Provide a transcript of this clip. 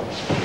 Thank you.